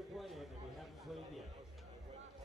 playing we haven't played yet.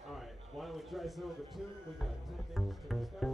All right, why don't we try some of the tune? We got 10 minutes to discuss.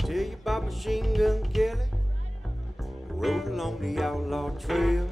Tell you about Machine Gun Kelly, rode along the outlaw trail.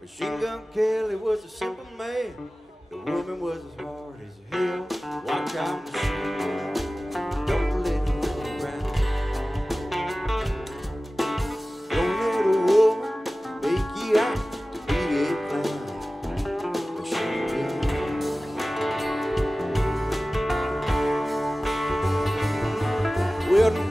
Machine Gun Kelly was a simple man, the woman was as hard as hell. Watch out, Machine Gun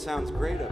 sounds great up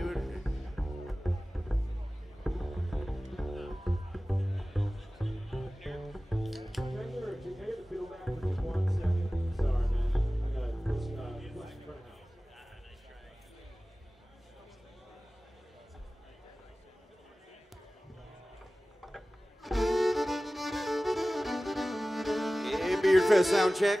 Sound check.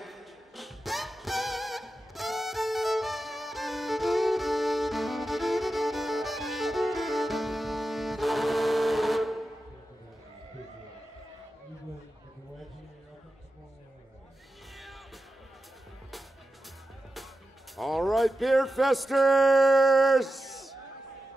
All right, Beardfesters!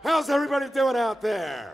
How's everybody doing out there?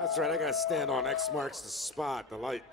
That's right, I gotta stand on X marks the spot. The light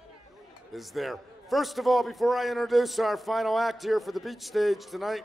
is there. First of all, before I introduce our final act here for the beach stage tonight,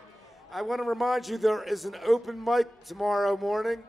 I want to remind you there is an open mic tomorrow morning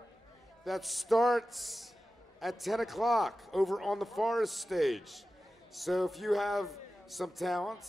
that starts at 10 o'clock over on the forest stage. So if you have some talent,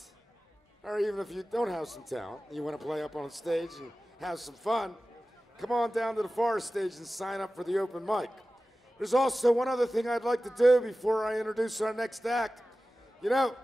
or even if you don't have some talent, you want to play up on stage and have some fun, come on down to the forest stage and sign up for the open mic. There's also one other thing I'd like to do before I introduce our next act. You know,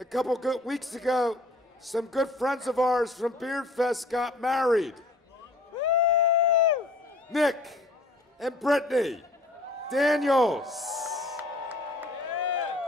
a couple good weeks ago, some good friends of ours from Beardfest got married. Nick and Brittany Daniels.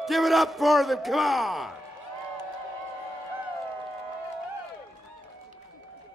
Give it up for them, come on.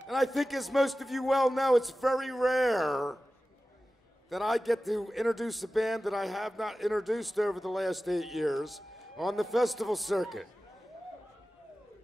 And I think, as most of you well know, it's very rare that I get to introduce a band that I have not introduced over the last eight years on the festival circuit.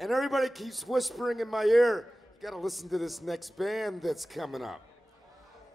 And everybody keeps whispering in my ear, you gotta listen to this next band that's coming up.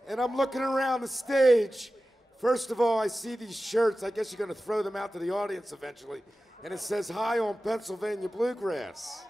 And I'm looking around the stage. First of all, I see these shirts. I guess you're gonna throw them out to the audience eventually. And it says, Hi on Pennsylvania Bluegrass.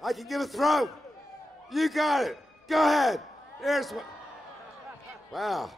I can give a throw. You got it. Go ahead. There's what. Wow.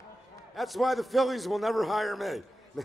That's why the Phillies will never hire me.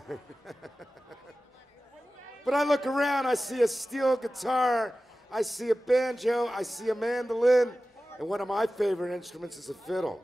but I look around, I see a steel guitar, I see a banjo, I see a mandolin, and one of my favorite instruments is a fiddle.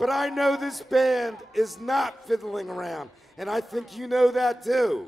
But I know this band is not fiddling around, and I think you know that too.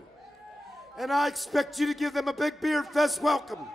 And I expect you to give them a big Beardfest welcome.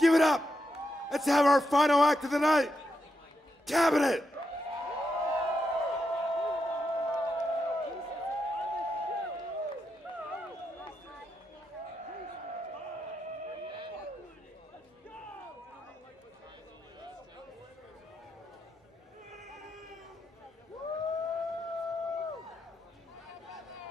Give it up. Let's have our final act of the night. Cabinet.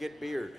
Get beard.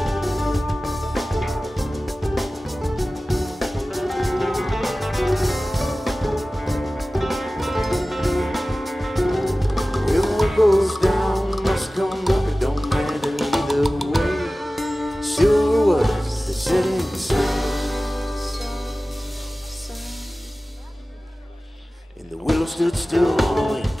Willow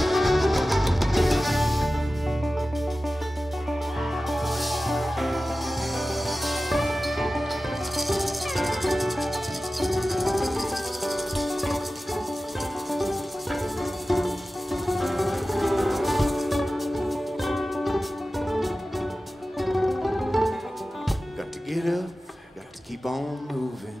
moving.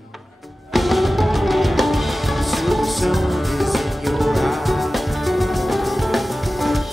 Soon is in your eyes.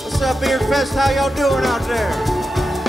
What's up, Beardfest? How y'all doing out there?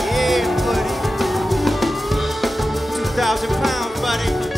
Yeah, buddy. 2,000 pounds, buddy.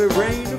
A heavy rain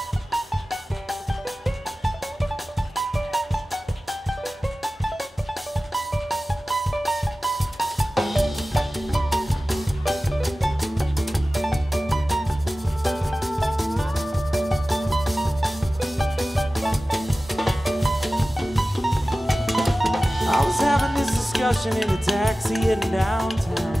heading downtown.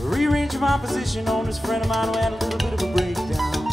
Rearranging my position on this friend of mine who had a little bit of a breakdown.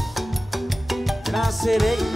And I said, hey.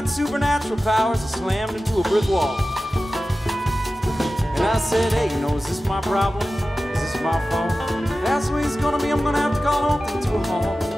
got supernatural powers, I slammed into a brick wall. And I said, hey, you know, is this my problem? Is this my fault? That's the way it's gonna be, I'm gonna have to call to a home.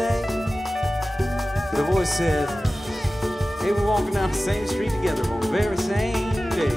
say? The voice said, Hey, we're walking down the same street together on the very same day.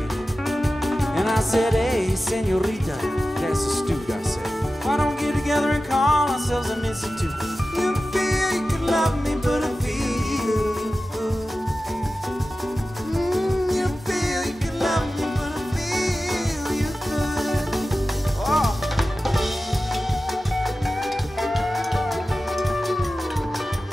And I said, Hey, senorita, that's astute, I said. Why don't we get together and call?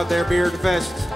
out there, Beardfest.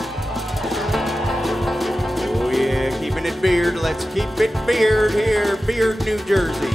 Oh, yeah, keeping it beard. Let's keep it beard here, Beard, New Jersey.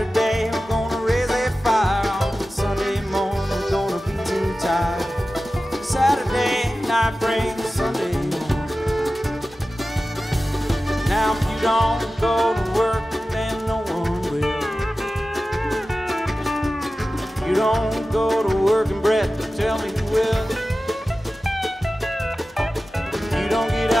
Don't get out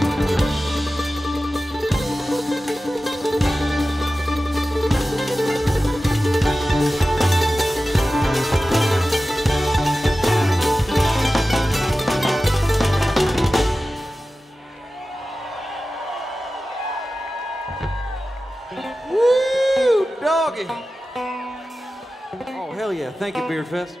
Thank you, Beer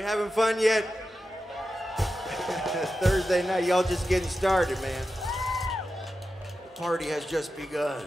we having fun yet? Thursday night, y'all just getting started, man. The party has just begun.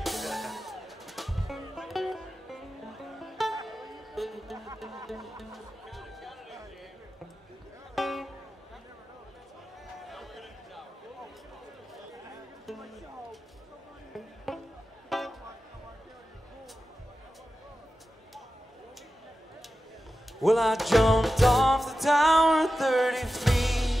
Well, I jumped off the tower 30 feet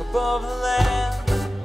above the land,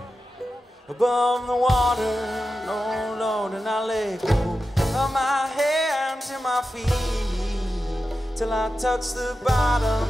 above the water, no Lord, and I let go of my hands and my feet till I touched the bottom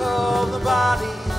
of the body.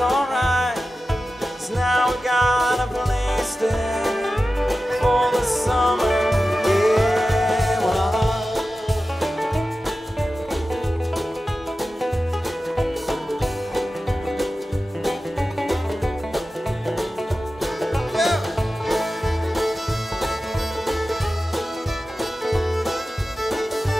That's alright, 'cause now we got a place there for the summer.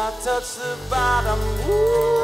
I touch the bottom ooh,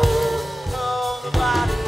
of the body.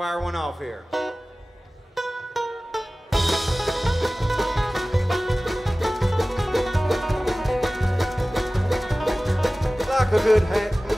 fire one off here. Like a good hat.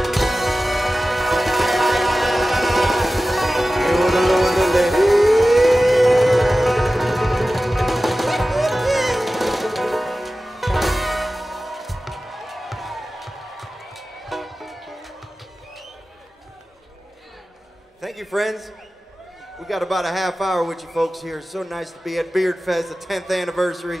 about a half hour with you folks here. So nice to be at Beardfest, the 10th anniversary.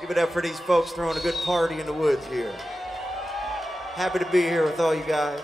Give it up for these folks throwing a good party in the woods here. Happy to be here with all you guys.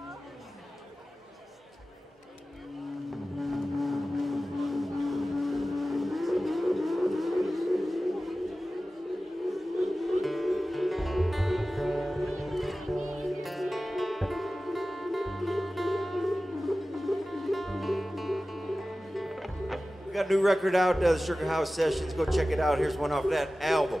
new record out, uh, the Sugar House Sessions. Go check it out. Here's one off that album.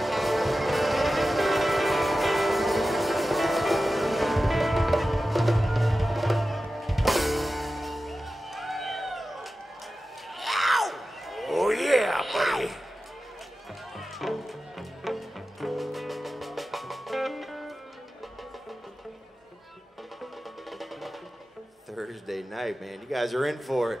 Guys are in for it.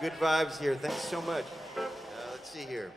Good vibes here. Thanks so much. Uh, let's see here.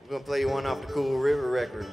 I'm gonna play you one off the Cool River record.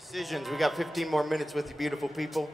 Decisions. We got 15 more minutes with you, beautiful people.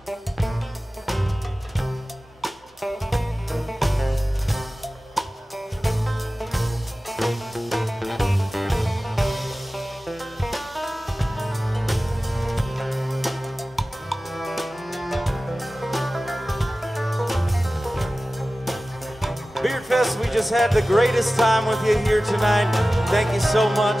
just had the greatest time with you here tonight. Thank you so much.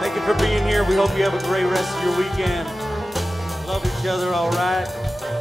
Thank you for being here. We hope you have a great rest of your weekend. Love each other, all right?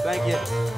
Thank you.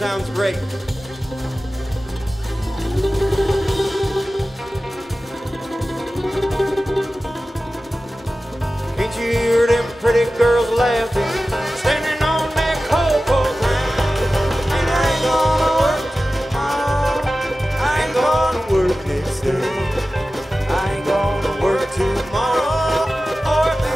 Sounds great.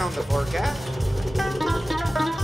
On the forecast.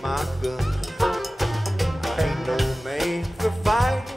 my gun. I ain't no man for fighting,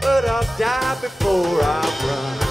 but I'll die before I run.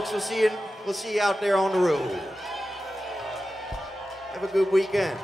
folks. We'll see you, we'll see you out there on the road. Have a good weekend.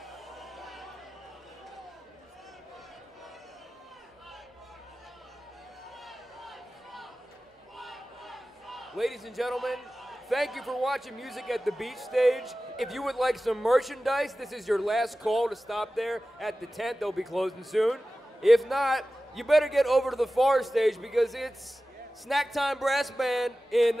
The Beach stage. If you would like some merchandise, this is your last call to stop there at the tent. They'll be closing soon. If not, you better get over to the far stage because it's Snack Time Brass Band in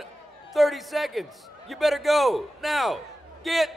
30 seconds. You better go now. Get